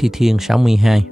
Thi Thiên 62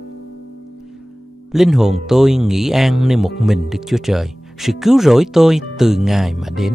Linh hồn tôi nghỉ an nơi một mình Đức Chúa Trời, sự cứu rỗi tôi từ Ngài mà đến.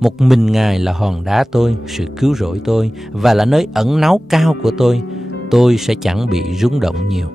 Một mình Ngài là hòn đá tôi, sự cứu rỗi tôi và là nơi ẩn náu cao của tôi, tôi sẽ chẳng bị rung động nhiều.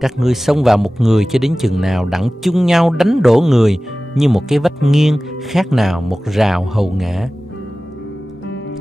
Các ngươi xông vào một người cho đến chừng nào đặng chung nhau đánh đổ người như một cái vách nghiêng khác nào một rào hầu ngã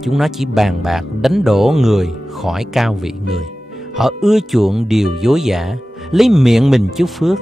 Chúng nó chỉ bàn bạc đánh đổ người khỏi cao vị người. Họ ưa chuộng điều dối giả, lấy miệng mình chúc phước,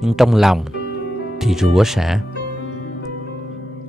nhưng trong lòng thì rủa xả.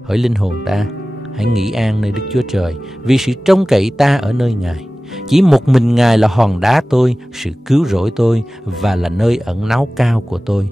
Hỡi linh hồn ta, hãy nghỉ an nơi Đức Chúa Trời, vì sự trông cậy ta ở nơi Ngài. Chỉ một mình Ngài là hòn đá tôi, sự cứu rỗi tôi và là nơi ẩn náu cao của tôi.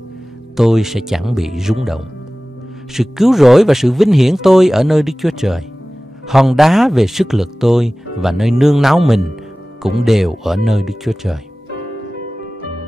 Tôi sẽ chẳng bị rung động. Sự cứu rỗi và sự vinh hiển tôi ở nơi Đức Chúa Trời hòn đá về sức lực tôi và nơi nương náu mình cũng đều ở nơi Đức Chúa Trời.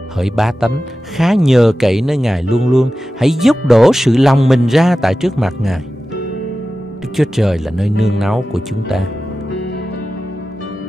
Hỡi ba tánh, khá nhờ cậy nơi Ngài luôn luôn, hãy dốc đổ sự lòng mình ra tại trước mặt Ngài. Đức Chúa Trời là nơi nương náu của chúng ta.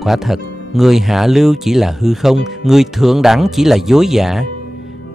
Quả thật, người hạ lưu chỉ là hư không, người thượng đẳng chỉ là dối giả.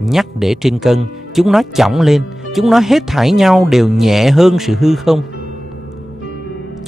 Nhắc để trên cân, chúng nó chỏng lên, chúng nó hết thảy nhau đều nhẹ hơn sự hư không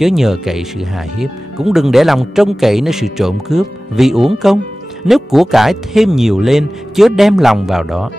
chớ nhờ cậy sự hài hiếp, cũng đừng để lòng trông cậy nơi sự trộm cướp, vì uổng công. Nếu của cải thêm nhiều lên, chớ đem lòng vào đó.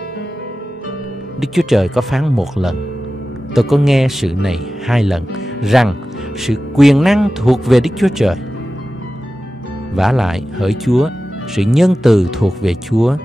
Đức Chúa Trời có phán một lần, tôi có nghe sự này hai lần, rằng sự quyền năng thuộc về Đức Chúa Trời. vả lại, hỡi Chúa, sự nhân từ thuộc về Chúa,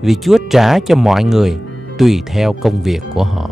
vì Chúa trả cho mọi người tùy theo công việc của họ.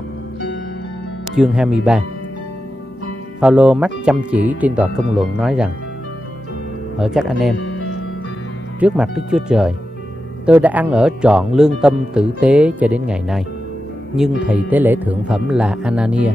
Chương 23 Paulo mắt chăm chỉ trên tòa công luận nói rằng, Hỡi các anh em, Trước mặt Đức Chúa Trời, Tôi đã ăn ở trọn lương tâm tử tế cho đến ngày nay. Nhưng thầy tế lễ thượng phẩm là Anania,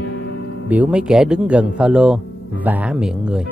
Biểu mấy kẻ đứng gần Phaolô vả miệng người.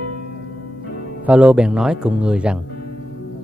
Phaolô bèn nói cùng người rằng,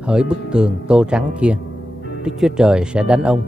Hỡi bức tường tô trắng kia, Đức Chúa Trời sẽ đánh ông.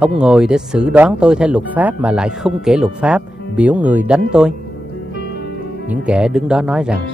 Ông ngồi để xử đoán tôi theo luật pháp mà lại không kể luật pháp, Biểu người đánh tôi những kẻ đứng đó nói rằng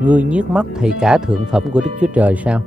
Ngươi nhiếc mắt thầy cả thượng phẩm của Đức Chúa Trời sao?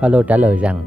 Phaolô trả lời rằng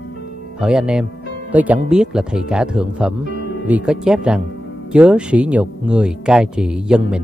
Hỡi anh em, tôi chẳng biết là thầy cả thượng phẩm Vì có chép rằng Chớ sỉ nhục người cai trị dân mình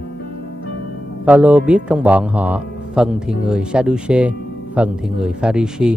Phaolô biết trong bọn họ Phần thì người Sadduce Phần thì người Pharisee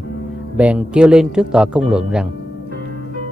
Bèn kêu lên trước tòa công luận rằng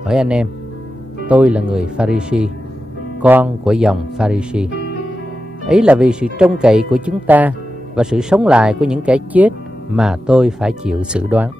Hỡi anh em Tôi là người Pharisee Con của dòng Pharisee Ấy là vì sự trông cậy của chúng ta và sự sống lại của những kẻ chết mà tôi phải chịu sự đoán.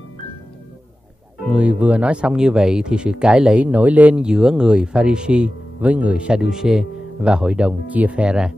Người vừa nói xong như vậy thì sự cãi lẫy nổi lên giữa người Pharisee với người Sadduce và hội đồng chia phe ra.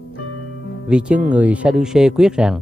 Vì chân người Sadduce quyết rằng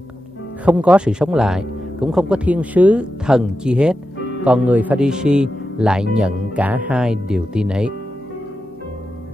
không có sự sống lại, cũng không có thiên sứ, thần chi hết, còn người Pharisee lại nhận cả hai điều tin ấy.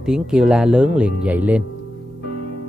Tiếng kêu la lớn liền dậy lên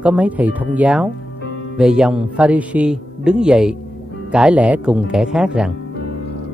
có mấy thầy thông giáo về dòng Pharisee đứng dậy cãi lẽ cùng kẻ khác rằng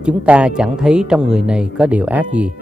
chúng ta chẳng thấy trong người này có điều ác gì.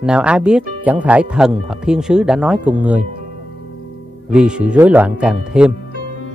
Nào ai biết chẳng phải thần hoặc thiên sứ đã nói cùng người. Vì sự rối loạn càng thêm,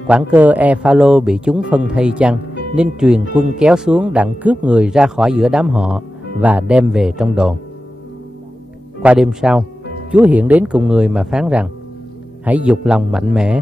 quản cơ Ephalo bị chúng phân thây chăng nên truyền quân kéo xuống đặng cướp người ra khỏi giữa đám họ và đem về trong đồn. Qua đêm sau, Chúa hiện đến cùng người mà phán rằng Hãy dục lòng mạnh mẽ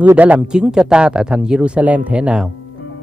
Ngươi đã làm chứng cho ta tại thành Jerusalem thế nào,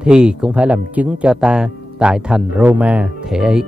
thì cũng phải làm chứng cho ta tại thành Roma thể ấy.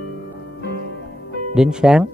Đến sáng,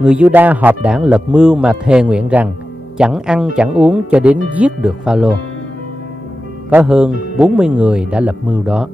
người Juda họp đảng lập mưu mà thề nguyện rằng chẳng ăn chẳng uống cho đến giết được Phaolô. Có hơn 40 người đã lập mưu đó.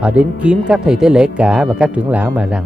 Họ đến kiếm các thầy tế lễ cả và các trưởng lão mà rằng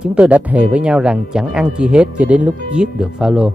Chúng tôi đã thề với nhau rằng chẳng ăn chi hết cho đến lúc giết được Phaolô.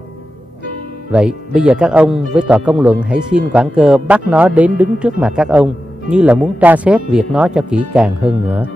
Vậy bây giờ các ông với tòa công luận hãy xin quản cơ bắt nó đến đứng trước mặt các ông như là muốn tra xét việc nó cho kỹ càng hơn nữa.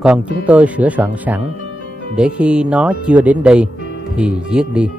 Còn chúng tôi sửa soạn sẵn, để khi nó chưa đến đây thì giết đi.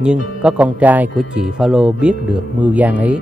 Nhưng có con trai của chị Phaolô biết được mưu gian ấy,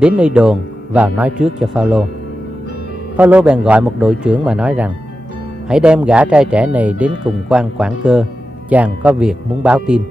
đến nơi đồn vào nói trước cho Phaolô. Phaolô bèn gọi một đội trưởng mà nói rằng: Hãy đem gã trai trẻ này đến cùng quan quản cơ, chàng có việc muốn báo tin.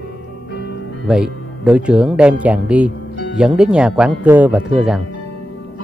Vậy, đội trưởng đem chàng đi, dẫn đến nhà quản cơ và thưa rằng: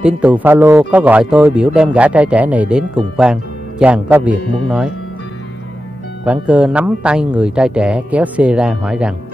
Tin tù Phaolô có gọi tôi biểu đem gã trai trẻ này đến cùng quan, chàng có việc muốn nói. Quản cơ nắm tay người trai trẻ kéo xe ra hỏi rằng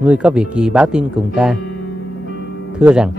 Ngươi có việc gì báo tin cùng ta? Thưa rằng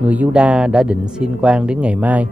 Người Juda đã định xin quan đến ngày mai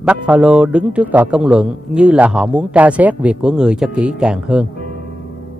Bắt Phaolô đứng trước tòa công luận Như là họ muốn tra xét việc của người cho kỹ càng hơn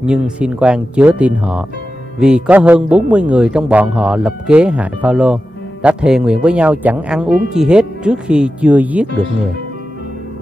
Nhưng xin quan chớ tin họ vì có hơn 40 người trong bọn họ lập kế hại Phaolô Đã thề nguyện với nhau chẳng ăn uống chi hết Trước khi chưa giết được người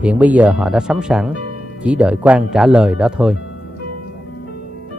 Hiện bây giờ họ đã sắm sẵn Chỉ đợi quan trả lời đó thôi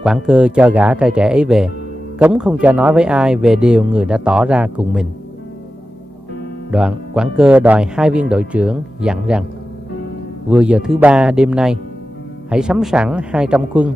quản cơ cho gã trai trẻ ấy về, cấm không cho nói với ai về điều người đã tỏ ra cùng mình. Đoạn, quản cơ đòi hai viên đội trưởng dặn rằng, vừa giờ thứ ba đêm nay, hãy sắm sẵn 200 quân,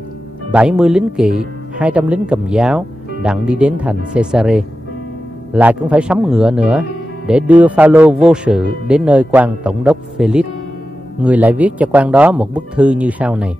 70 lính kỵ, 200 lính cầm giáo, đặng đi đến thành Caesare. Lại cũng phải sắm ngựa nữa, để đưa Phaolô vô sự đến nơi quan tổng đốc Felix. Người lại viết cho quan đó một bức thư như sau này.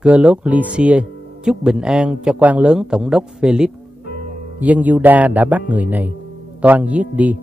Cơ lốt Lycia chúc bình an cho quan lớn tổng đốc Felix. Dân Juda đã bắt người này, toàn giết đi.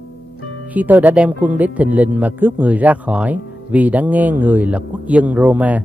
Khi tôi đã đem quân đến thình lình mà cướp người ra khỏi vì đã nghe người là quốc dân Roma.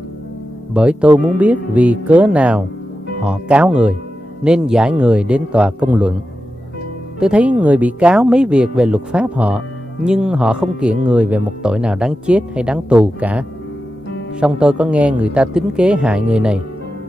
Bởi tôi muốn biết vì cớ nào họ cáo người, nên giải người đến tòa công luận. Tôi thấy người bị cáo mấy việc về luật pháp họ, nhưng họ không kiện người về một tội nào đáng chết hay đáng tù cả. Song tôi có nghe người ta tính kế hại người này,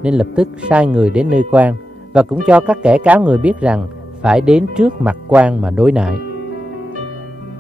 nên lập tức sai người đến nơi quan và cũng cho các kẻ cáo người biết rằng phải đến trước mặt quan mà đối nại.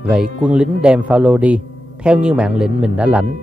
Vậy quân lính đem Phaolô đi, theo như mạng lệnh mình đã lãnh,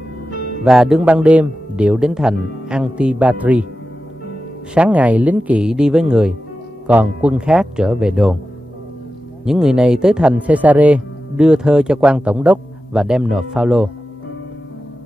và đương ban đêm, điệu đến thành Antipatri. Sáng ngày lính kỵ đi với người, còn quân khác trở về đồn. Những người này tới thành Cesare đưa thơ cho quan tổng đốc và đem nộp Phaolô.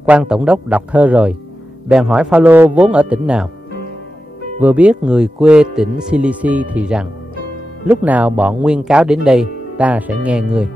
Quan tổng đốc đọc thơ rồi, bèn hỏi Phaolô vốn ở tỉnh nào. Vừa biết người quê tỉnh Cilici thì rằng Lúc nào bọn nguyên cáo đến đây ta sẽ nghe người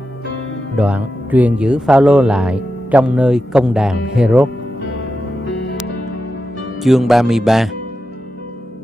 Đoạn truyền giữ Phaolô lại trong nơi công đàn Herod Chương 33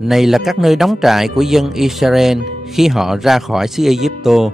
này là các nơi đóng trại của dân Israel khi họ ra khỏi xứ Egypto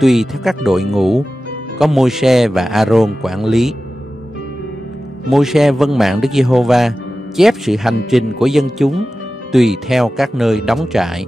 tùy theo các đội ngũ có Môi-se và Aaron quản lý. Môi-se vâng mạng Đức Giê-hô-va chép sự hành trình của dân chúng tùy theo các nơi đóng trại.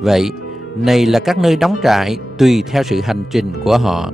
Vậy, này là các nơi đóng trại tùy theo sự hành trình của họ.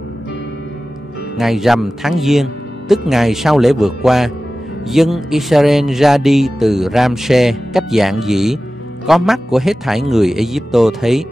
Ngày rằm tháng Giêng, tức ngày sau lễ vượt qua, dân Israel ra đi từ Ramse cách dạng dĩ, có mắt của hết thảy người Egypto thấy.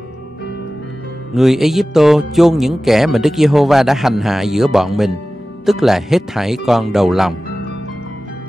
Người Egypto chôn những kẻ mà Đức Giê-hô-va đã hành hạ giữa bọn mình, tức là hết thảy con đầu lòng.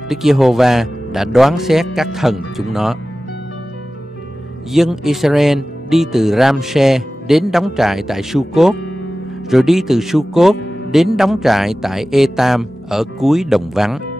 Đức Giê-hô-va đã đoán xét các thần chúng nó dân Israel đi từ Ramse đến đóng trại tại Sucot, rồi đi từ Sucot đến đóng trại tại Etam ở cuối đồng vắng.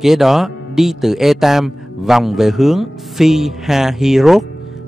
Kế đó đi từ Etam vòng về hướng Phi Ha Hirot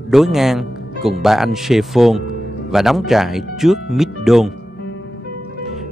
đối ngang cùng ba anh Shephon và đóng trại trước Middon.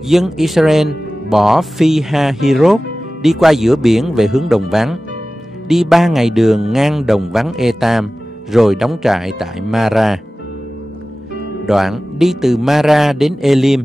Dân Israel bỏ Phi Ha Hirot đi qua giữa biển về hướng đồng vắng, đi ba ngày đường ngang đồng vắng Etam rồi đóng trại tại Mara. Đoạn đi từ Mara đến Elim.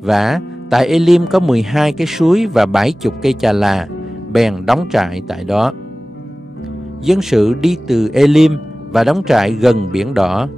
Và tại Elim có 12 cái suối và 70 cây trà là, bèn đóng trại tại đó. Dân sự đi từ Elim và đóng trại gần biển đỏ.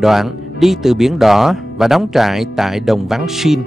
Đoạn đi từ biển đỏ và đóng trại tại đồng vắng Shin.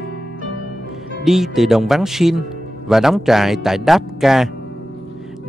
Đi từ đồng vắng Shin và đóng trại tại Đáp Ca.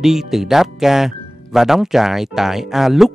Đi từ Đáp Ca và đóng trại tại A Lúc,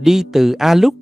đi từ A Lúc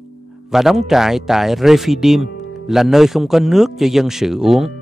và đóng trại tại Rephidim là nơi không có nước cho dân sự uống.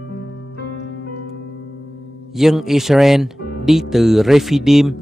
Dân Israel đi từ Rephidim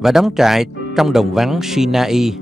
và đóng trại trong đồng vắng Sinai.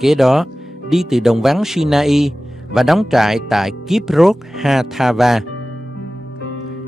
Kế đó, đi từ đồng vắng Sinai và đóng trại tại Kiprot Hathava.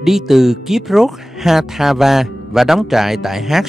Đi từ Kiprot Hathava và đóng trại tại Hát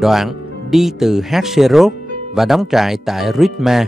Đoạn đi từ Haxerot và đóng trại tại Ritma.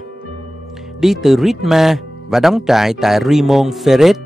Đi từ Ritma và đóng trại tại Rimon Pheret.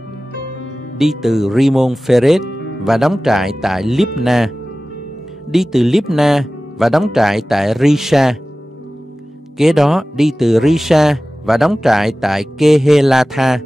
Đi từ Rimon Pheret và đóng trại tại Libna. Đi từ Libna và đóng trại tại Risa. Kế đó, đi từ Risa và đóng trại tại Kehelatha.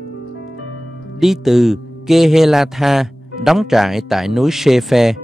Đi từ Kehelatha, đóng trại tại núi Shephe.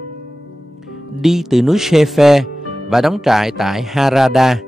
Đi từ núi Shephe và đóng trại tại Harada.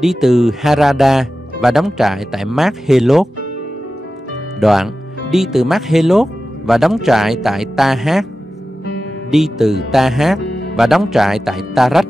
Đi từ Harada và đóng trại tại Mát Helot. Đoạn, đi từ Mát Helot và đóng trại tại Ta Hát. Đi từ Ta Hát và đóng trại tại Tarak.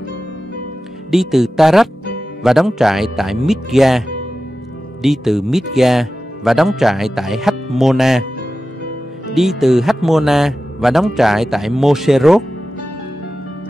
Đi từ Tarak và đóng trại tại Midga. Đi từ Midga và đóng trại tại Hách Mona. Đi từ Hách Mona và đóng trại tại Moserot.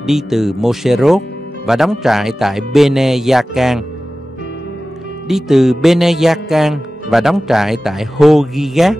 Đi từ Moserot và đóng trại tại Bene Yakan. Đi từ Bene Yakan và đóng trại tại Hogigat.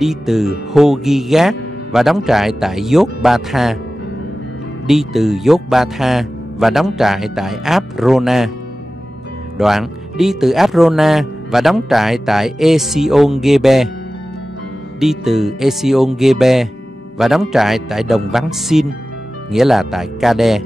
Đi từ Hogigat và đóng trại tại Yốt Ba Tha. Đi từ Yốt Ba Tha và đóng trại tại Abrona. Đoạn đi từ Abrona và đóng trại tại Esion Gebe. Đi từ Esion Gebe và đóng trại tại đồng vắng Sin, nghĩa là tại Kade.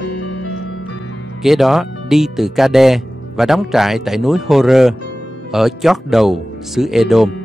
Kế đó đi từ Kade và đóng trại tại núi Horơ ở chót đầu xứ Edom.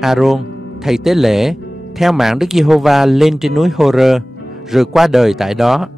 Aaron, thầy tế lễ, theo mạng Đức Giê-hô-va lên trên núi Horơ, rồi qua đời tại đó,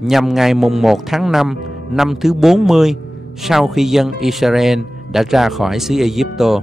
nhằm ngày mùng 1 tháng 5 năm thứ 40 sau khi dân Israel đã ra khỏi xứ Egypto.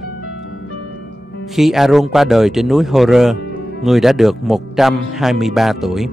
Khi Aaron qua đời trên núi Horơ, người đã được 123 tuổi.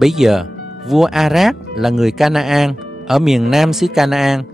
Bây giờ, vua Arad là người Canaan ở miền nam xứ Canaan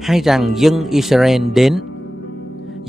hay rằng dân Israel đến.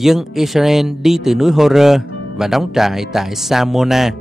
Dân Israel đi từ núi Horơ và đóng trại tại Samona.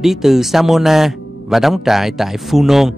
Đi từ Samona và đóng trại tại Phunon.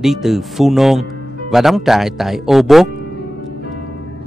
Đi từ Phunon và đóng trại tại Obot.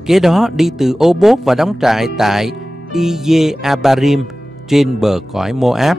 Kế đó, đi từ Obot và đóng trại tại Iye Abarim trên bờ cõi Moab.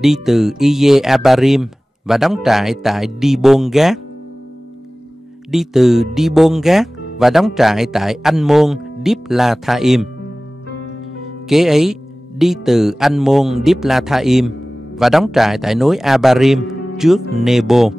Đi từ Iye Abarim và đóng trại tại Dibon Gác. Đi từ Dibon Gác và đóng trại tại Anh Môn Diplathaim. Kế ấy, đi từ Anh Môn Diplathaim và đóng trại tại núi Abarim trước Nebo.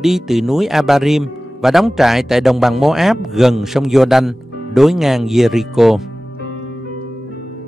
Đi từ núi Abarim và đóng trại tại đồng bằng Moab gần sông Jordan, đối ngang Jericho.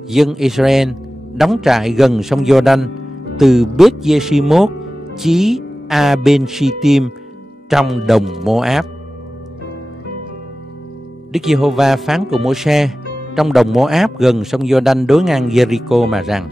Dân Israel đóng trại gần sông Jordan từ Beth Yeshimot chí A Ben Shittim trong đồng Moab. Đức Giê-hô-va phán cùng Mô-se, trong đồng Mô-áp gần sông Jordan đối ngang Jericho mà rằng,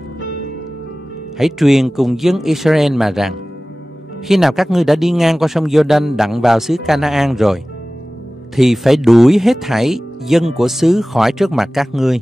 Hãy truyền cùng dân Israel mà rằng, Khi nào các ngươi đã đi ngang qua sông Jordan đặng vào xứ Canaan rồi, Thì phải đuổi hết thảy dân của xứ khỏi trước mặt các ngươi,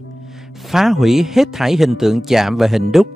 Phá hủy hết thảy hình tượng chạm và hình đúc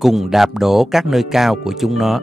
Cùng đạp đổ các nơi cao của chúng nó.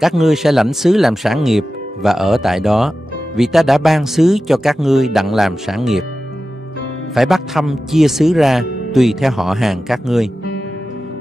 Các ngươi sẽ lãnh xứ làm sản nghiệp Và ở tại đó. Vì ta đã ban xứ cho các ngươi đặng làm sản nghiệp Phải bắt thăm chia xứ ra Tùy theo họ hàng các ngươi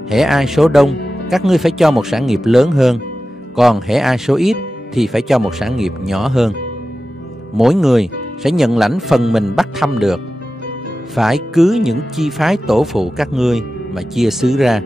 hễ ai số đông, các ngươi phải cho một sản nghiệp lớn hơn, còn hễ ai số ít thì phải cho một sản nghiệp nhỏ hơn. Mỗi người sẽ nhận lãnh phần mình bắt thăm được. Phải cứ những chi phái tổ phụ các ngươi mà chia xứ ra.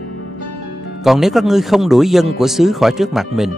Còn nếu các ngươi không đuổi dân của xứ khỏi trước mặt mình,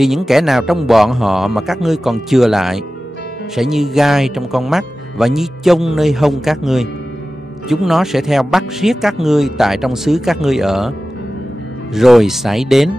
thì những kẻ nào trong bọn họ mà các ngươi còn chừa lại sẽ như gai trong con mắt và như chông nơi hông các ngươi chúng nó sẽ theo bắt giết các ngươi tại trong xứ các ngươi ở. Rồi xảy đến,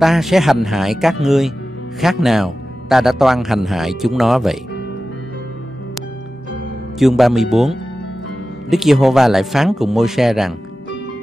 ta sẽ hành hại các ngươi, khác nào ta đã toan hành hại chúng nó vậy. Chương 34 Đức Giê-hô-va lại phán cùng Môi-se rằng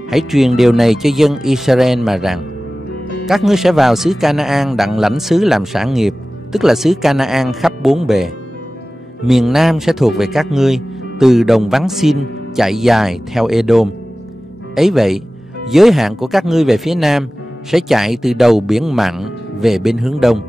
Hãy truyền điều này cho dân Israel mà rằng các ngươi sẽ vào xứ Canaan đặng lãnh xứ làm sản nghiệp Tức là xứ Canaan khắp bốn bề Miền Nam sẽ thuộc về các ngươi Từ đồng vắng xin chạy dài theo Edom. Ấy vậy, giới hạn của các ngươi về phía nam sẽ chạy từ đầu biển mặn về bên hướng đông.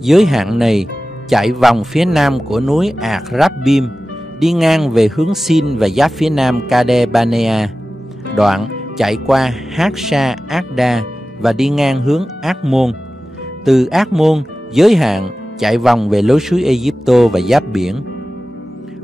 Giới hạn này chạy vòng phía nam của núi Ạc Rabbim, đi ngang về hướng Sin và giáp phía nam Kade Banea, đoạn chạy qua Hát Sa Ác Đa và đi ngang hướng Ác Môn. Từ Ác Môn, giới hạn chạy vòng về lối suối Egypto và giáp biển.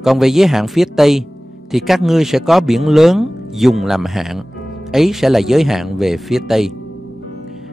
Còn về giới hạn phía Tây, thì các ngươi sẽ có biển lớn dùng làm hạn. Ấy sẽ là giới hạn về phía Tây.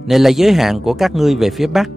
Này là giới hạn của các ngươi về phía Bắc.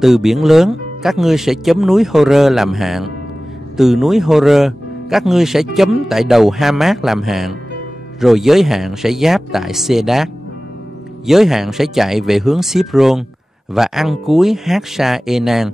Từ biển lớn, các ngươi sẽ chấm núi Horơ làm hạn. Từ núi Horơ, các ngươi sẽ chấm tại đầu Hamat làm hạn. Rồi giới hạn sẽ giáp tại Sedat. Giới hạn sẽ chạy về hướng Sipron và ăn cuối Hát Sa Enan.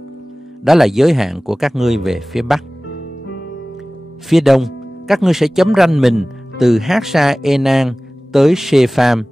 Đó là giới hạn của các ngươi về phía Bắc. Phía Đông, các ngươi sẽ chấm ranh mình từ Hát Sa Enan tới Shepham,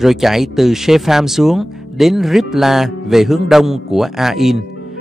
rồi chạy từ Shepham xuống đến Ripla về hướng đông của Ain,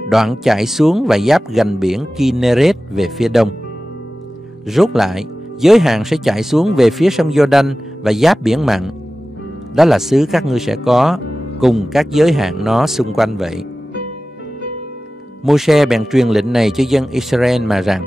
đoạn chạy xuống và giáp gần biển Kinneret về phía đông. Rốt lại, giới hạn sẽ chạy xuống về phía sông Jordan và giáp biển mặn. Đó là xứ các ngươi sẽ có, cùng các giới hạn nó xung quanh vậy. Môi-se bèn truyền lệnh này cho dân Israel mà rằng,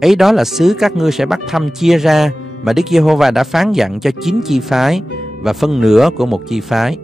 ấy đó là xứ các ngươi sẽ bắt thăm chia ra mà Đức Giê-hô-va đã phán dặn cho chín chi phái và phân nửa của một chi phái.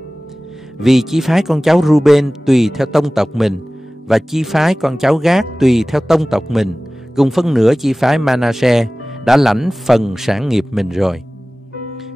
Vì chi phái con cháu Ruben tùy theo tông tộc mình và chi phái con cháu Gác tùy theo tông tộc mình, cùng phân nửa chi phái Manasseh đã lãnh phần sản nghiệp mình rồi.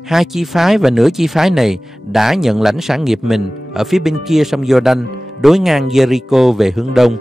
Hai chi phái và nửa chi phái này đã nhận lãnh sản nghiệp mình ở phía bên kia sông Jordan, đối ngang Jericho về hướng đông,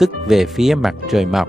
tức về phía mặt trời mọc.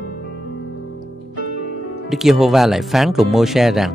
Đức Giê-hô-va lại phán cùng Môi-se rằng: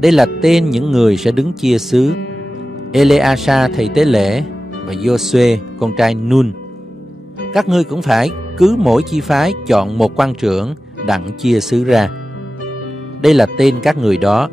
Đây là tên những người sẽ đứng chia xứ. Eleasa thầy tế lễ và Joshua con trai Nun. Các ngươi cũng phải cứ mỗi chi phái chọn một quan trưởng đặng chia xứ ra. Đây là tên các người đó.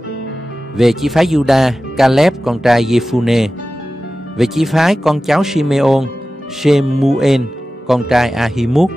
Về chi phái Juda, Caleb con trai Jephune. Về chi phái con cháu Simeon, Shemuel con trai Ahimut;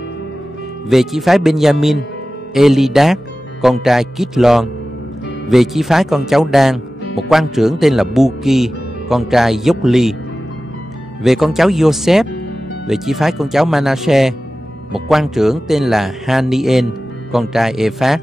Về chi phái Benjamin, Elidat con trai Kitlon. Về chi phái con cháu Dan, một quan trưởng tên là Buki, con trai Dốc-ly. Về con cháu Joseph, về chi phái con cháu Manasseh, một quan trưởng tên là Hanien, con trai Ephat,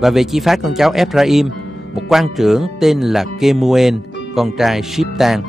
Và về chi phái con cháu Ephraim, một quan trưởng tên là Kemuel, con trai Shiptan.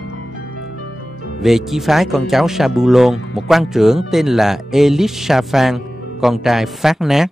Về chi phái con cháu Sabulon, một quan trưởng tên là Elishaphan, con trai Phát Nát.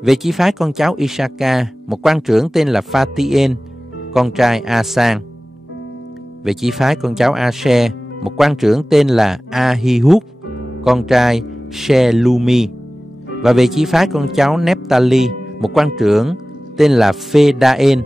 Về chi phái con cháu Isaka, một quan trưởng tên là Phatien, con trai Asan. Về chi phái con cháu Ashe, một quan trưởng tên là Ahihud, con trai Shelumi. Và về chi phái con cháu Nephtali, một quan trưởng tên là Phedaen,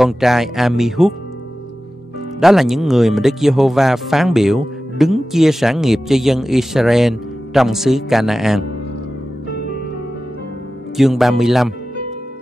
con trai Amihud. Đó là những người mà Đức Giê-hô-va phán biểu đứng chia sản nghiệp cho dân Israel trong xứ Canaan. Chương 35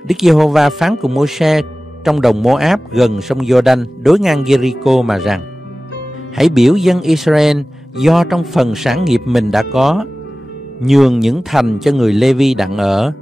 Đức Giê-hô-va phán cùng Môi-se trong đồng Mô-áp gần sông Giô-đanh đối ngang Jericho mà rằng, Hãy biểu dân Israel do trong phần sản nghiệp mình đã có, nhường những thành cho người Lê-vi đặng ở,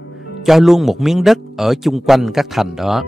cho luôn một miếng đất ở chung quanh các thành đó.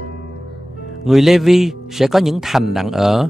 Người Lê-vi sẽ có những thành đặng ở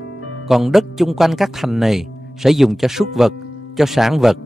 còn đất chung quanh các thành này sẽ dùng cho súc vật, cho sản vật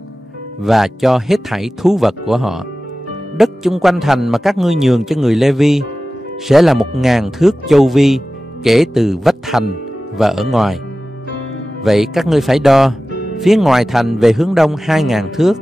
và cho hết thảy thú vật của họ. Đất chung quanh thành mà các ngươi nhường cho người Lê-vi sẽ là một ngàn thước châu vi kể từ vách thành và ở ngoài. Vậy các ngươi phải đo phía ngoài thành về hướng đông hai ngàn thước,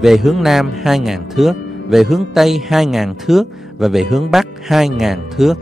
về hướng nam hai ngàn thước, về hướng tây hai ngàn thước và về hướng bắc hai ngàn thước.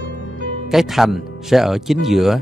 Cái thành sẽ ở chính giữa.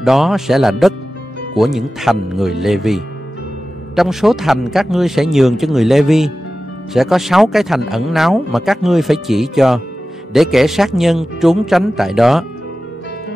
Đó sẽ là đất của những thành người Lê-vi. Trong số thành các ngươi sẽ nhường cho người Lê-vi sẽ có sáu cái thành ẩn náu mà các ngươi phải chỉ cho để kẻ sát nhân trốn tránh tại đó.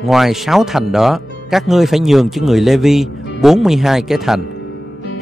Ngoài sáu thành đó, các ngươi phải nhường cho người Lê-vi 42 cái thành.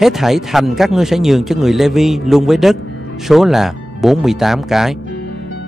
Hết thảy thành các ngươi sẽ nhường cho người Lê-vi luôn với đất, số là 48 cái.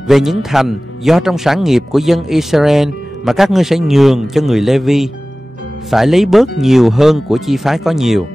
Về những thành do trong sản nghiệp của dân Israel mà các ngươi sẽ nhường cho người Lê-vi, phải lấy bớt nhiều hơn của chi phái có nhiều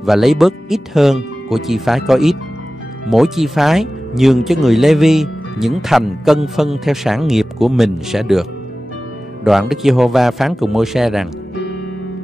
và lấy bớt ít hơn của chi phái có ít. Mỗi chi phái nhường cho người Lê-vi những thành cân phân theo sản nghiệp của mình sẽ được. Đoạn Đức Giê-hô-va phán cùng Môi-se rằng: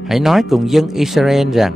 Hãy nói cùng dân Israel rằng: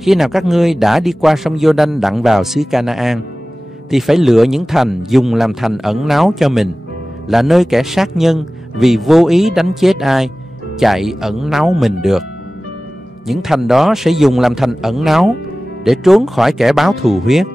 Khi nào các ngươi đã đi qua sông Giô-đanh đặng vào xứ Canaan, thì phải lựa những thành dùng làm thành ẩn náu cho mình, là nơi kẻ sát nhân vì vô ý đánh chết ai chạy ẩn náu mình được. Những thành đó sẽ dùng làm thành ẩn náu để trốn khỏi kẻ báo thù huyết,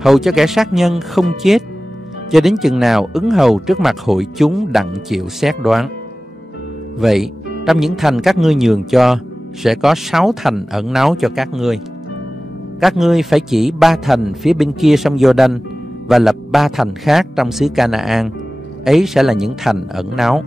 hầu cho kẻ sát nhân không chết, cho đến chừng nào ứng hầu trước mặt hội chúng đặng chịu xét đoán. Vậy, trong những thành các ngươi nhường cho, sẽ có sáu thành ẩn náu cho các ngươi. Các ngươi phải chỉ ba thành phía bên kia sông Jordan và lập ba thành khác trong xứ Canaan. Ấy sẽ là những thành ẩn náu.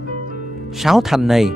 Sáu thành này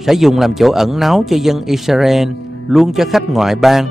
sẽ dùng làm chỗ ẩn náu cho dân Israel, luôn cho khách ngoại bang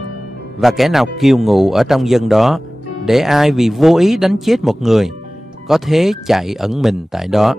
và kẻ nào kiêu ngụ ở trong dân đó, để ai vì vô ý đánh chết một người, có thế chạy ẩn mình tại đó.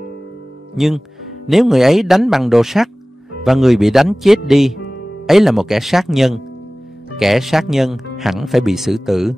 Nhưng nếu người ấy đánh bằng đồ sắt và người bị đánh chết đi, ấy là một kẻ sát nhân. Kẻ sát nhân hẳn phải bị xử tử.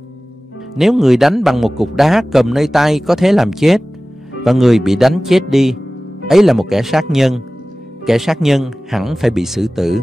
Nếu người đánh bằng một cục đá cầm nơi tay có thế làm chết, và người bị đánh chết đi, ấy là một kẻ sát nhân. Kẻ sát nhân hẳn phải bị xử tử.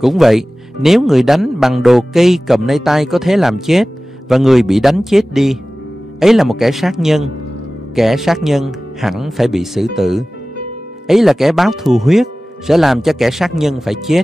Cũng vậy, nếu người đánh bằng đồ cây cầm nơi tay có thể làm chết, và người bị đánh chết đi, ấy là một kẻ sát nhân. Kẻ sát nhân hẳn phải bị xử tử. Ấy là kẻ báo thù huyết, sẽ làm cho kẻ sát nhân phải chết.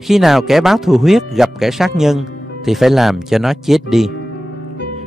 Khi nào kẻ báo thù huyết gặp kẻ sát nhân thì phải làm cho nó chết đi.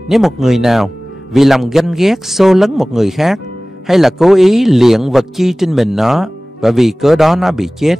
Nếu một người nào vì lòng ganh ghét xô lấn một người khác hay là cố ý liện vật chi trên mình nó và vì cớ đó nó bị chết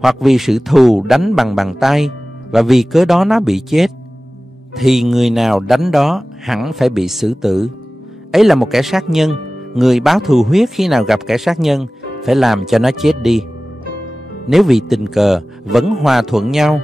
hoặc vì sự thù đánh bằng bàn tay và vì cớ đó nó bị chết thì người nào đánh đó hẳn phải bị xử tử. Ấy là một kẻ sát nhân, người báo thù huyết khi nào gặp kẻ sát nhân phải làm cho nó chết đi. Nếu vì tình cờ vẫn hòa thuận nhau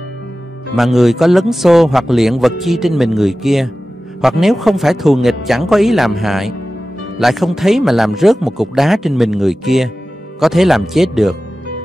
Mà người có lấn xô hoặc liện vật chi trên mình người kia hoặc nếu không phải thù nghịch chẳng có ý làm hại, Lại không thấy mà làm rớt một cục đá trên mình người kia, Có thể làm chết được.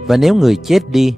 Và nếu người chết đi,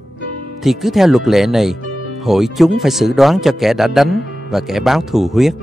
Thì cứ theo luật lệ này, Hội chúng phải xử đoán cho kẻ đã đánh Và kẻ báo thù huyết.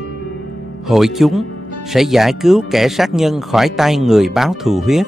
Hội chúng sẽ giải cứu kẻ sát nhân khỏi tay người báo thù huyết,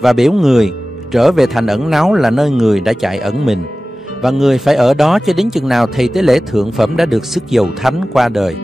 Và biểu người trở về thành ẩn náu là nơi người đã chạy ẩn mình. Và người phải ở đó cho đến chừng nào thầy tế lễ thượng phẩm đã được sức dầu thánh qua đời.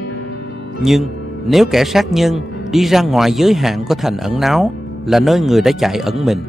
Nhưng nếu kẻ sát nhân đi ra ngoài giới hạn của thành ẩn náu là nơi người đã chạy ẩn mình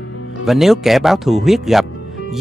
và nếu kẻ báo thù huyết gặp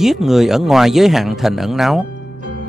giết người ở ngoài giới hạn thành ẩn náu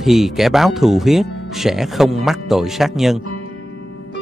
thì kẻ báo thù huyết sẽ không mắc tội sát nhân.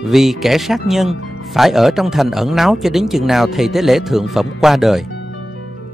Vì kẻ sát nhân phải ở trong thành ẩn náu cho đến chừng nào thầy tế lễ thượng phẩm qua đời.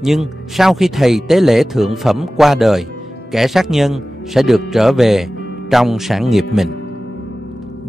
Nhưng sau khi thầy tế lễ thượng phẩm qua đời, kẻ sát nhân sẽ được trở về trong sản nghiệp mình.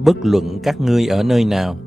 Bất luận các ngươi ở nơi nào,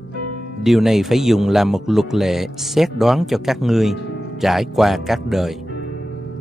điều này phải dùng làm một luật lệ xét đoán cho các ngươi trải qua các đời.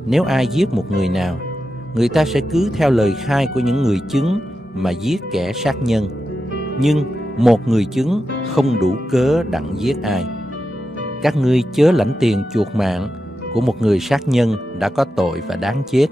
Nếu ai giết một người nào, người ta sẽ cứ theo lời khai của những người chứng mà giết kẻ sát nhân. Nhưng một người chứng không đủ cớ đặng giết ai. Các ngươi chớ lãnh tiền chuột mạng của một người sát nhân đã có tội và đáng chết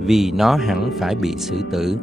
vì nó hẳn phải bị xử tử.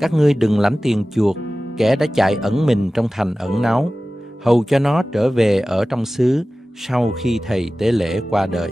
Các ngươi đừng lãnh tiền chuộc kẻ đã chạy ẩn mình trong thành ẩn náu, hầu cho nó trở về ở trong xứ sau khi thầy tế lễ qua đời.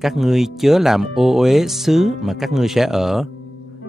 Các ngươi chớ làm ô uế xứ mà các ngươi sẽ ở,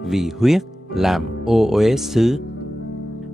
vì huyết làm ô uế xứ.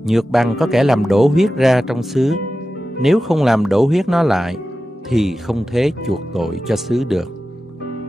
Nhược bằng có kẻ làm đổ huyết ra trong xứ, nếu không làm đổ huyết nó lại, thì không thế chuộc tội cho xứ được.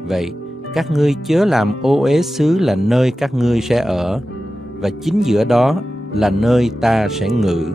Vậy, các ngươi chớ làm ô uế xứ là nơi các ngươi sẽ ở, và chính giữa đó là nơi ta sẽ ngự,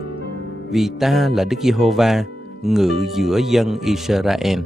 vì ta là Đức Giê-hô-va ngự giữa dân Israel.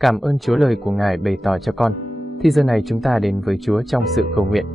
Cảm ơn Chúa lời của Ngài bày tỏ cho con. Thì giờ này chúng ta đến với Chúa trong sự cầu nguyện.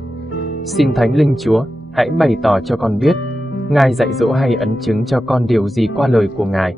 Xin Thánh Linh Chúa, hãy bày tỏ cho con biết, Ngài dạy dỗ hay ấn chứng cho con điều gì qua lời của Ngài,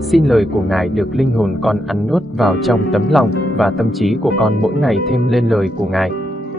Xin lời của Ngài được linh hồn con ăn nuốt vào trong tấm lòng và tâm trí của con mỗi ngày thêm lên lời của Ngài,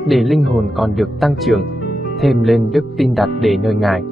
để linh hồn con được tăng trưởng, thêm lên đức tin đặt để nơi Ngài.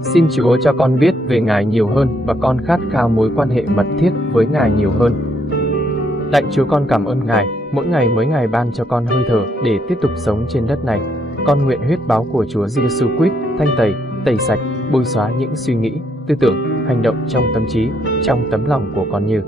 Xin Chúa cho con biết về Ngài nhiều hơn và con khát khao mối quan hệ mật thiết với Ngài nhiều hơn. Lạy Chúa con cảm ơn Ngài, mỗi ngày mới ngày ban cho con hơi thở để tiếp tục sống trên đất này. Con nguyện huyết báo của Chúa Giêsu Christ thanh tẩy, tẩy sạch, bôi xóa những suy nghĩ, tư tưởng, hành động trong tâm trí, trong tấm lòng của con như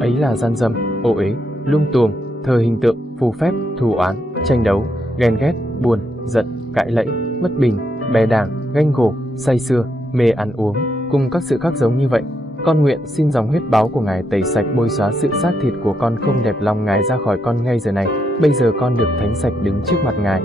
ấy là gian dâm, ô uế, lung tuồng, thờ hình tượng, phù phép, thù oán, tranh đấu, ghen ghét, buồn, giận, cãi lẫy, mất bình, bè đảng, ganh gổ, say sưa, mê ăn uống, cùng các sự khác giống như vậy. Con nguyện xin dòng huyết báo của Ngài tẩy sạch bôi xóa sự xác thịt của con không đẹp lòng Ngài ra khỏi con ngay giờ này. Bây giờ con được thánh sạch đứng trước mặt Ngài.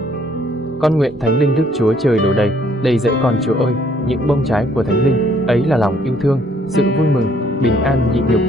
Con nguyện Thánh Linh Đức Chúa Trời đổ đầy, đầy dẫy con Chúa ơi, những bông trái của Thánh Linh, ấy là lòng yêu thương, sự vui mừng, bình an nhịn nhục,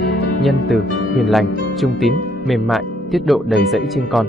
nhân từ, hiền lành, trung tín, mềm mại, tiết độ đầy dẫy trên con.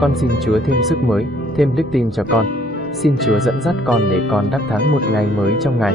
Con xin Chúa thêm sức mới, thêm đức tin cho con. Xin Chúa dẫn dắt con để con đắc thắng một ngày mới trong ngày.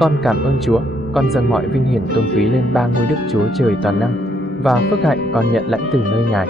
Con cảm ơn Chúa, con dâng mọi vinh hiển tôn quý lên ba ngôi đức Chúa trời toàn năng và phước hạnh con nhận lãnh từ nơi Ngài.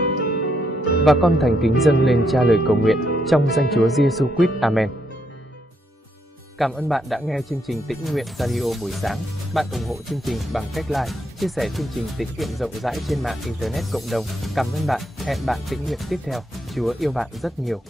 Và con thành kính dâng lên cha lời cầu nguyện trong danh Chúa Giêsu Christ. Amen. Cảm ơn bạn đã nghe chương trình Tĩnh Nguyện Radio buổi sáng. Bạn ủng hộ chương trình bằng cách like, chia sẻ chương trình Tĩnh Nguyện rộng rãi trên mạng Internet cộng đồng. Cảm ơn bạn. Hẹn bạn tĩnh nguyện tiếp theo. Chúa yêu bạn rất nhiều.